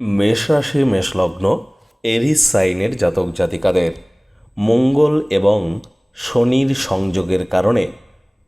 মেষ রাশি মেষলগ্ন এরিস সাইনের জাতক জাতিকাদের। মঙ্গল এবং শনির সংযোগের কারণে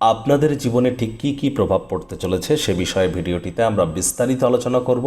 আপনাদের জীবনে ঠিক কী কী প্রভাব পড়তে চলেছে সে বিষয়ে ভিডিওটিতে আমরা বিস্তারিত আলোচনা করব।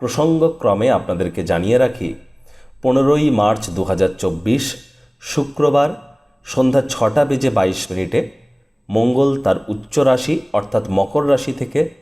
প্রসঙ্গক্রমে আপনাদেরকে জানিয়ে রাখি, পনেরোই মার্চ দু হাজার চব্বিশ, শুক্রবার সন্ধ্যা ছটা বেজে বাইশ মিনিটে মঙ্গল তার উচ্চ রাশি অর্থাৎ মকর রাশি থেকে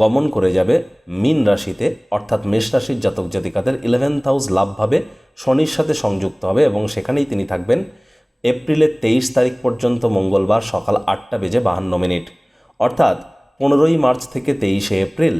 গমন করে যাবে মিন রাশিতে, অর্থাৎ মেষ রাশির জাতক জাতিকাদের ইলেভেন্থ হাউস লাভভাবে শনির সাথে সংযুক্ত হবে এবং সেখানেই তিনি থাকবেন এপ্রিলের তেইশ তারিখ পর্যন্ত মঙ্গলবার সকাল আটটা বেজে বাহান্ন মিনিট। অর্থাৎ পনেরোই মার্চ থেকে তেইশে এপ্রিল,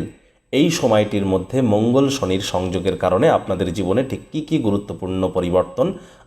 এই সময়টির মধ্যে মঙ্গল শনির সংযোগের কারণে আপনাদের জীবনে ঠিক কী কী গুরুত্বপূর্ণ পরিবর্তন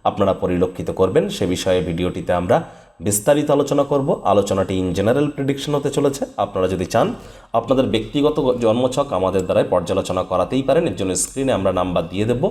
আপনারা পরিলক্ষিত করবেন সে বিষয়ে ভিডিওটিতে আমরা বিস্তারিত আলোচনা করব। আলোচনাটি ইন জেনারেল প্রেডিকশন হতে চলেছে। আপনারা যদি চান, আপনাদের ব্যক্তিগত জন্মছক আমাদের দ্বারাই পর্যালোচনা করাতেই পারেন। এর জন্য স্ক্রিনে আমরা নাম্বার দিয়ে দেব।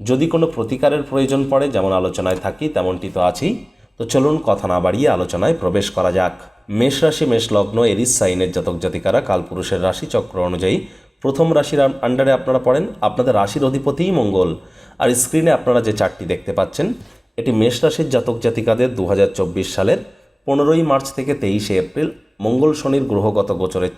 যদি কোনো প্রতিকারের প্রয়োজন পড়ে, যেমন আলোচনায় থাকি, তেমনটি তো আছেই। তো চলুন কথা না বাড়িয়ে আলোচনায় প্রবেশ করা যাক। মেষ রাশি, মেষ লগ্ন এরিস সাইনের জাতক জাতিকারা, কালপুরুষের রাশি চক্র অনুযায়ী প্রথম রাশির আন্ডারে আপনারা পড়েন। আপনাদের রাশির অধিপতিই মঙ্গল। আর স্ক্রিনে আপনারা যে চারটি দেখতে পাচ্ছেন এটি মেষ রাশির জাতক জাতিকাদের দু হাজার চব্বিশ সালের পনেরোই মার্চ থেকে তেইশে এপ্রিল মঙ্গল শনির গ্রহগত গোচরের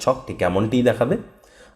ছকটি কেমনটিই দেখাবে?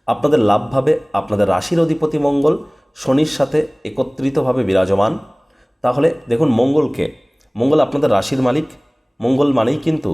আপনাদের লাভভাবে আপনাদের রাশির অধিপতি মঙ্গল শনির সাথে একত্রিতভাবে বিরাজমান। তাহলে দেখুন মঙ্গলকে। মঙ্গল আপনাদের রাশির মালিক। মঙ্গল মানেই কিন্তু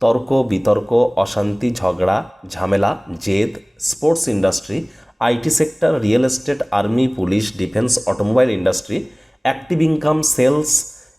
তর্ক, বিতর্ক, অশান্তি, ঝগড়া, ঝামেলা, জেদ, sports industry, IT sector, real estate, army, police, defence, automobile industry active income sales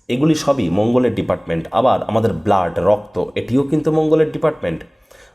এগুলি সবই মঙ্গলের ডিপার্টমেন্ট আবার আমাদের ব্লাড রক্ত, এটিও কিন্তু মঙ্গলের ডিপার্টমেন্ট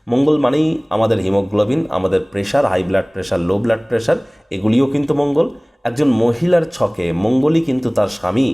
মঙ্গল মানেই আমাদের হিমোগ্লোবিন আমাদের pressure high blood pressure low blood pressure এগুলিও কিন্তু মঙ্গল। একজন মহিলার ছকে মঙ্গলই কিন্তু তার স্বামী।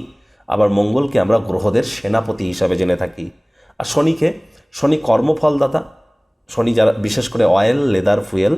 আবার মঙ্গলকে আমরা গ্রহদের সেনাপতি হিসাবে জেনে থাকি। আর শনিকে, শনি কর্মফলদাতা। শনি যারা, বিশেষ করে oil leather fuel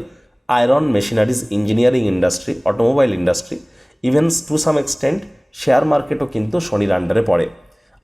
iron machineries engineering industry automobile industry even to some extent share মার্কেটও কিন্তু শনির আন্ডারে পড়ে।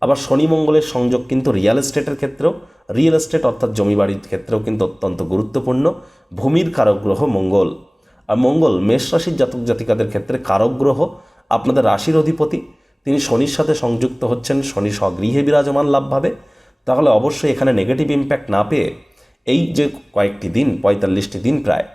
আবার শনি মঙ্গলের সংযোগ কিন্তু রিয়েল এস্টেটের ক্ষেত্রেও রিয়েল এস্টেট অর্থাৎ জমি বাড়ির ক্ষেত্রেও কিন্তু অত্যন্ত গুরুত্বপূর্ণ। ভূমির কারক গ্রহ মঙ্গল। আর মঙ্গল মেষ রাশির জাতক জাতিকাদের ক্ষেত্রে কারক গ্রহ আপনাদের রাশির অধিপতি। তিনি শনির সাথে সংযুক্ত হচ্ছেন, শনি স্বগৃহে বিরাজমান লাভ লাভভাবে তাহলে অবশ্যই এখানে নেগেটিভ ইম্প্যাক্ট না পেয়ে এই যে কয়েকটি দিন, পঁয়তাল্লিশটি দিন প্রায়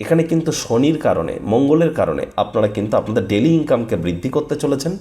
এখানে কিন্তু শনির কারণে, মঙ্গলের কারণে আপনারা কিন্তু আপনাদের ডেলি ইনকামকে বৃদ্ধি করতে চলেছেন,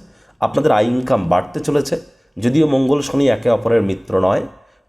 আপনাদের আয় ইনকাম বাড়তে চলেছে। যদিও মঙ্গল শনি একে অপরের মিত্র নয়,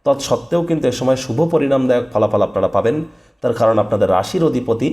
তৎসত্ত্বেও কিন্তু এ সময় শুভ পরিণামদায়ক ফলাফল আপনারা পাবেন। তার কারণ আপনাদের রাশির অধিপতি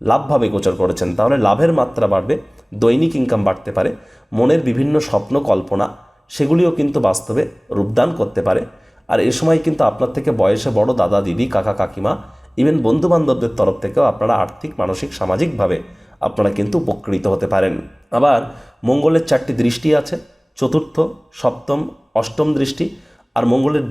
লাভভাবে গোচর করেছেন। তাহলে লাভের মাত্রা বাড়বে, দৈনিক ইনকাম বাড়তে পারে, মনের বিভিন্ন স্বপ্ন, কল্পনা সেগুলিও কিন্তু বাস্তবে রূপদান করতে পারে। আর এ সময় কিন্তু আপনার থেকে বয়সে বড় দাদা, দিদি, কাকা, কাকিমা ইভেন বন্ধু বান্ধবদের তরফ থেকেও আপনারা আর্থিক, মানসিক, সামাজিকভাবে আপনারা কিন্তু উপকৃত হতে পারেন। আবার মঙ্গলের চারটি দৃষ্টি আছে, চতুর্থ, সপ্তম, অষ্টম দৃষ্টি। আর মঙ্গলের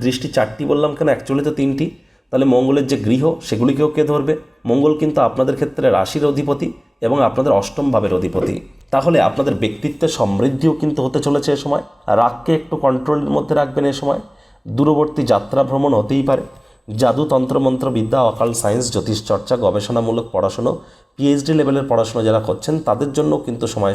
দৃষ্টি চারটি বললাম কেন? অ্যাকচুয়ালি তো তিনটি। তাহলে মঙ্গলের যে গৃহ, সেগুলিকেও কে ধরবে? মঙ্গল কিন্তু আপনাদের ক্ষেত্রে রাশির অধিপতি এবং আপনাদের অষ্টম ভাবের অধিপতি। তাহলে আপনাদের ব্যক্তিত্বের সমৃদ্ধিও কিন্তু হতে চলেছে এ সময়। রাগকে একটু কন্ট্রোলের মধ্যে রাখবেন এ সময়। দূরবর্তী যাত্রা ভ্রমণ হতেই পারে। জাদু তন্ত্রমন্ত্র বিদ্যা অকাল সায়েন্স, জ্যোতিষ চর্চা, গবেষণামূলক পড়াশুনো পিএইচডি লেভেলের পড়াশুনো যারা করছেন, তাদের জন্য কিন্তু সময়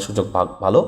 সুযোগ ভাগ ভালো।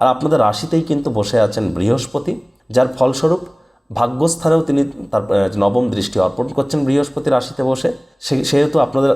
আর আপনাদের রাশিতেই কিন্তু বসে আছেন বৃহস্পতি, যার ফলস্বরূপ ভাগ্যস্থানেও তিনি তার নবম দৃষ্টি অর্পণ করছেন বৃহস্পতি রাশিতে বসে। সেহেতু আপনাদের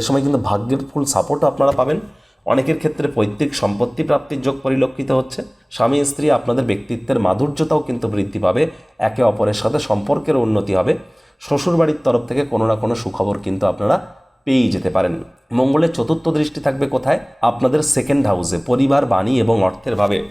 এ সময় কিন্তু ভাগ্যের ফুল সাপোর্টও আপনারা পাবেন। অনেকের ক্ষেত্রে পৈতৃক সম্পত্তি প্রাপ্তির যোগ পরিলক্ষিত হচ্ছে। স্বামী, স্ত্রী আপনাদের ব্যক্তিত্বের মাধুর্যতাও কিন্তু বৃদ্ধি পাবে। একে অপরের সাথে সম্পর্কের উন্নতি হবে। শ্বশুরবাড়ির তরফ থেকে কোনো না কোনো সুখবর কিন্তু আপনারা পেয়েই যেতে পারেন। মঙ্গলের চতুর্থ দৃষ্টি থাকবে কোথায়? আপনাদের সেকেন্ড হাউসে পরিবার, বাণী এবং অর্থের ভাবে।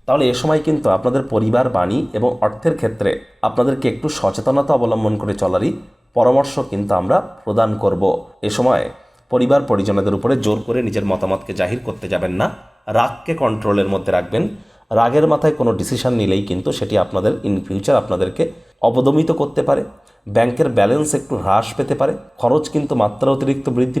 তাহলে এ সময় কিন্তু আপনাদের পরিবার, বাণী এবং অর্থের ক্ষেত্রে আপনাদেরকে একটু সচেতনতা অবলম্বন করে চলারই পরামর্শ কিন্তু আমরা প্রদান করব। এ সময় পরিবার পরিজনদের উপরে জোর করে নিজের মতামতকে জাহির করতে যাবেন না। রাগকে কন্ট্রোলের মধ্যে রাখবেন। রাগের মাথায় কোনো ডিসিশন নিলেই কিন্তু সেটি আপনাদের ইন ফিউচার আপনাদেরকে অবদমিত করতে পারে। ব্যাংকের ব্যালেন্স একটু হ্রাস পেতে পারে। খরচ কিন্তু মাত্রা অতিরিক্ত বৃদ্ধি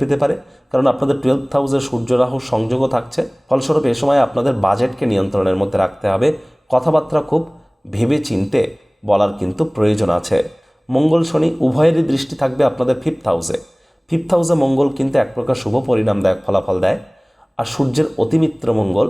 পেতে পারে। কারণ আপনাদের টুয়েলভ হাউসে সূর্য রাহুর সংযোগও থাকছে। ফলস্বরূপ এ সময় আপনাদের বাজেটকে নিয়ন্ত্রণের মধ্যে রাখতে হবে। কথাবার্তা খুব ভেবে চিনতে বলার কিন্তু প্রয়োজন আছে। মঙ্গল শনি উভয়েরই দৃষ্টি থাকবে আপনাদের ফিফথ হাউসে ফিফথ হাউসে মঙ্গল কিন্তু এক প্রকার শুভ পরিণামদায়ক ফলাফল দেয়। আর সূর্যের অতিমিত্র মঙ্গল,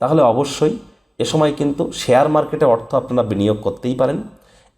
তাহলে অবশ্যই এ সময় কিন্তু শেয়ার মার্কেটে অর্থ আপনারা বিনিয়োগ করতেই পারেন।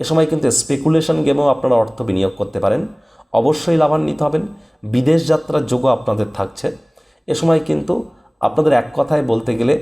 এ সময় কিন্তু স্পেকুলেশন গেমেও আপনারা অর্থ বিনিয়োগ করতে পারেন। অবশ্যই লাভান্বিত হবেন। বিদেশ যাত্রার যোগও আপনাদের থাকছে। এ সময় কিন্তু আপনাদের এক কথায় বলতে গেলে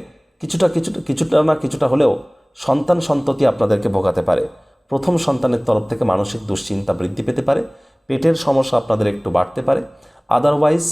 কিছুটা কিছুটা কিছুটা না কিছুটা হলেও সন্তান সন্ততি আপনাদেরকে ভোগাতে পারে। প্রথম সন্তানের তরফ থেকে মানসিক দুশ্চিন্তা বৃদ্ধি পেতে পারে। পেটের সমস্যা আপনাদের একটু বাড়তে পারে। আদারওয়াইজ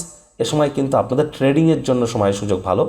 এ সময় কিন্তু আপনাদের ট্রেডিংয়ের জন্য সময় সুযোগ ভালো।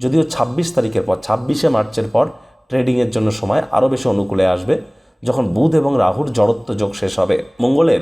যদিও ছাব্বিশ তারিখের পর, ছাব্বিশে মার্চের পর ট্রেডিংয়ের জন্য সময় আরও বেশি অনুকূলে আসবে, যখন বুধ এবং রাহুর জড়ত্ব যোগ শেষ হবে। মঙ্গলের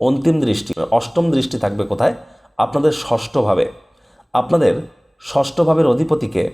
অন্তিম দৃষ্টি, অষ্টম দৃষ্টি থাকবে কোথায়? আপনাদের ষষ্ঠভাবে। আপনাদের ষষ্ঠভাবের অধিপতিকে,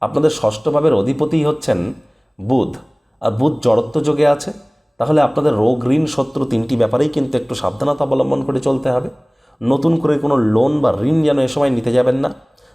আপনাদের ষষ্ঠভাবের অধিপতি হচ্ছেন বুধ। আর বুধ জড়ত্ব যোগে আছে, তাহলে আপনাদের রোগ, ঋণ, শত্রু তিনটি ব্যাপারেই কিন্তু একটু সাবধানতা অবলম্বন করে চলতে হবে। নতুন করে কোনো লোন বা ঋণ যেন এ সময় নিতে যাবেন না।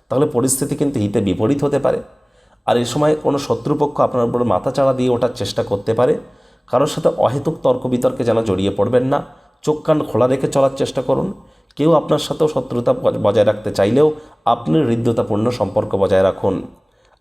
তাহলে পরিস্থিতি কিন্তু হিতে বিপরীত হতে পারে। আর এ সময় কোনো শত্রুপক্ষ আপনার উপরে মাথা চাড়া দিয়ে ওঠার চেষ্টা করতে পারে। কারোর সাথে অহেতুক তর্ক বিতর্কে যেন জড়িয়ে পড়বেন না। চোখ কান খোলা রেখে চলার চেষ্টা করুন। কেউ আপনার সাথেও শত্রুতা বজায় রাখতে চাইলেও আপনি হৃদ্যতাপূর্ণ সম্পর্ক বজায় রাখুন।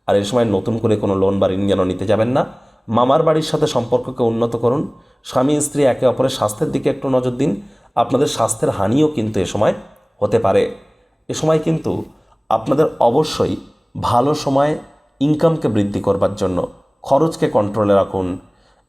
আর এই সময় নতুন করে কোনো লোন বা ঋণ যেন নিতে যাবেন না। মামার বাড়ির সাথে সম্পর্ককে উন্নত করুন। স্বামী, স্ত্রী একে অপরের স্বাস্থ্যের দিকে একটু নজর দিন। আপনাদের স্বাস্থ্যের হানিও কিন্তু এ সময় হতে পারে। এ সময় কিন্তু আপনাদের অবশ্যই ভালো সময় ইনকামকে বৃদ্ধি করবার জন্য খরচকে কন্ট্রোলে রাখুন।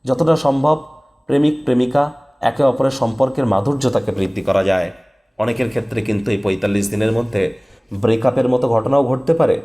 যতটা সম্ভব প্রেমিক, প্রেমিকা একে অপরের সম্পর্কের মাধুর্যতাকে বৃদ্ধি করা যায়। অনেকের ক্ষেত্রে কিন্তু এই পঁয়তাল্লিশ দিনের মধ্যে ব্রেকআপের মতো ঘটনাও ঘটতে পারে।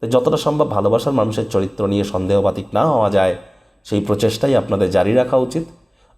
তাই যতটা সম্ভব ভালোবাসার মানুষের চরিত্র নিয়ে সন্দেহবাতিক না হওয়া যায়। সেই প্রচেষ্টাই আপনাদের জারি রাখা উচিত।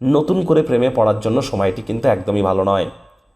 নতুন করে প্রেমে পড়ার জন্য সময়টি কিন্তু একদমই ভালো নয়।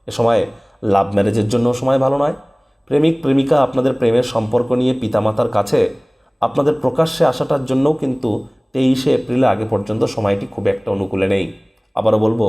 এ সময় লাভ ম্যারেজের জন্য সময় ভালো নয়। প্রেমিক, প্রেমিকা আপনাদের প্রেমের সম্পর্ক নিয়ে পিতামাতার কাছে আপনাদের প্রকাশ্যে আসাটার জন্যও কিন্তু তেইশে এপ্রিলে আগে পর্যন্ত সময়টি খুব একটা অনুকূলে নেই। আবারও বলব,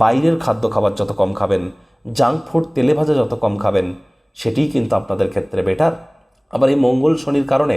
বাইরের খাদ্য খাবার যত কম খাবেন জাঙ্ক ফুড তেলে ভাজা যত কম খাবেন, সেটিই কিন্তু আপনাদের ক্ষেত্রে বেটার আবার এই মঙ্গল শনির কারণে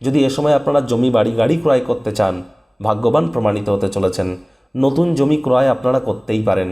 যদি এ সময় আপনারা জমি, বাড়ি, গাড়ি ক্রয় করতে চান, ভাগ্যবান প্রমাণিত হতে চলেছেন। নতুন জমি ক্রয় আপনারা করতেই পারেন,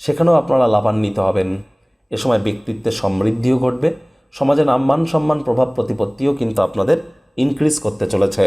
সেখানেও আপনারা লাভান্বিত হবেন। এ সময় ব্যক্তিত্বের সমৃদ্ধিও ঘটবে সমাজে নাম্মান সম্মান, প্রভাব প্রতিপত্তিও কিন্তু আপনাদের ইনক্রিজ করতে চলেছে।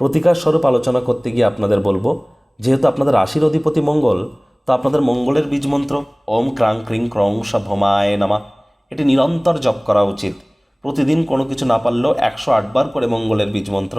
প্রতিকার স্বরূপ আলোচনা করতে গিয়ে আপনাদের বলব, যেহেতু আপনাদের রাশির অধিপতি মঙ্গল, তো আপনাদের মঙ্গলের বীজ মন্ত্র ওম ক্রাং ক্রিং ক্রং স ভমায় নামা, এটি নিরন্তর জপ করা উচিত। প্রতিদিন কোনো কিছু না পারলেও একশো আটবার করে মঙ্গলের বীজ মন্ত্র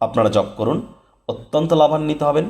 আপনারা জপ করুন, অত্যন্ত লাভান্বিত হবেন।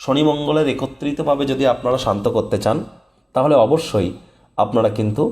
শনি মঙ্গলের একত্রিতভাবে যদি আপনারা শান্ত করতে চান, তাহলে অবশ্যই আপনারা কিন্তু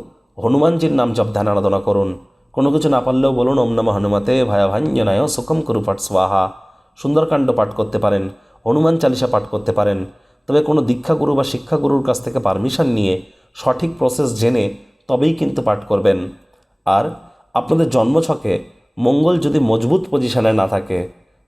হনুমানজির নাম জপ ধ্যান আরাধনা করুন। কোনো কিছু না পারলেও বলুন, ওম নম হনুমতে ভয়াভাঞ্জনায় সুখম করু পাঠ স্বাহা। সুন্দরকাণ্ড পাঠ করতে পারেন, হনুমান চালিসা পাঠ করতে পারেন। তবে কোনো দীক্ষাগুরু বা শিক্ষাগুরুর কাছ থেকে পারমিশন নিয়ে সঠিক প্রসেস জেনে তবেই কিন্তু পাঠ করবেন। আর আপনাদের জন্মছকে মঙ্গল যদি মজবুত পজিশনে না থাকে,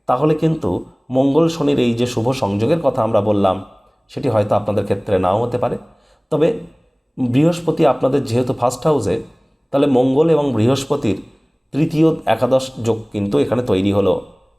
তাহলে কিন্তু মঙ্গল শনির এই যে শুভ সংযোগের কথা আমরা বললাম, সেটি হয়তো আপনাদের ক্ষেত্রে নাও হতে পারে। তবে বৃহস্পতি আপনাদের যেহেতু ফার্স্ট হাউসে তাহলে মঙ্গল এবং বৃহস্পতির তৃতীয় একাদশ যোগ কিন্তু এখানে তৈরি হলো,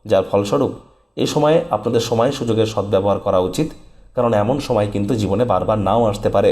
যার ফলস্বরূপ এই সময়ে আপনাদের সময় সুযোগের সদ্ব্যবহার করা উচিত, কারণ এমন সময় কিন্তু জীবনে বারবার নাও আসতে পারে।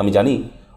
আমি জানি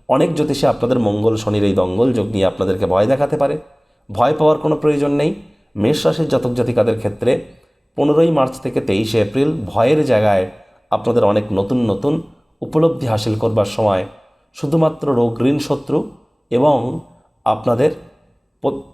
অনেক জ্যোতিষে আপনাদের মঙ্গল শনির এই দঙ্গল যোগ নিয়ে আপনাদেরকে ভয় দেখাতে পারে। ভয় পাওয়ার কোনো প্রয়োজন নেই। মেষ রাশির জাতক জাতিকাদের ক্ষেত্রে পনেরোই মার্চ থেকে তেইশে এপ্রিল ভয়ের জায়গায় আপনাদের অনেক নতুন নতুন উপলব্ধি হাসিল করবার সময়, শুধুমাত্র রোগ ঋণ শত্রু এবং আপনাদের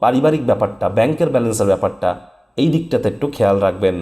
পারিবারিক ব্যাপারটা, ব্যাংকের ব্যালেন্সের ব্যাপারটা এই দিকটাতে একটু খেয়াল রাখবেন।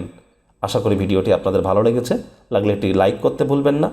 আশা করি ভিডিওটি আপনাদের ভালো লেগেছে। লাগলে একটি লাইক করতে ভুলবেন না।